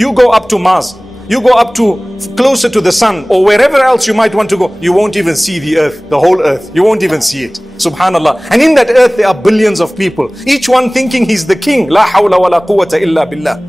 You go up to Mars. You go up to closer to the sun or wherever else you might want to go. You won't even see the earth, the whole earth. You won't even see it. Subhanallah. And in that earth there are billions of people. Each one thinking he's the king. La hawla wa la quwwata illa billah.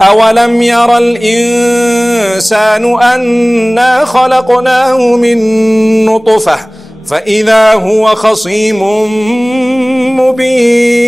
أولم ير الإنسان أنا خلقناه من نطفة فإذا هو خصيم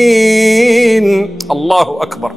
مبين Allahu Akbar.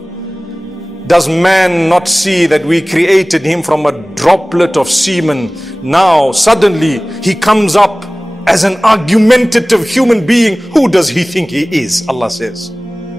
does man not see that we created him from a droplet of semen? Now, suddenly, he comes up as an argumentative human being. Who does he think he is? Allah says.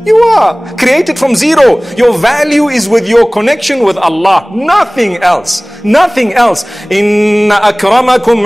You are created from zero. Your value is with your connection with Allah. Nothing else. Nothing else. Inna akramakum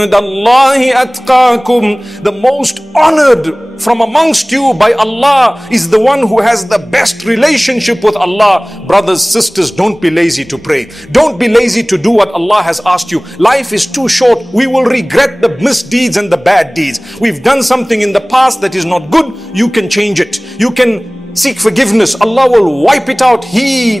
indallahi atqakum. The most honored from amongst you by Allah is the one who has the best relationship with Allah. Brothers, sisters, don't be lazy to pray. Don't be lazy to do what Allah has asked you. Life is too short. We will regret the misdeeds and the bad deeds. We've done something in the past that is not good. You can change it. You can seek forgiveness. Allah will wipe it out. He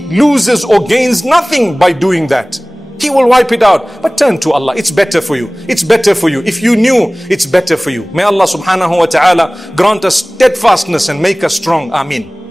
loses or gains nothing by doing that. He will wipe it out. But turn to Allah. It's better for you. It's better for you. If you knew, it's better for you. May Allah subhanahu wa ta'ala grant us steadfastness and make us strong. Ameen.